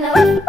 hello.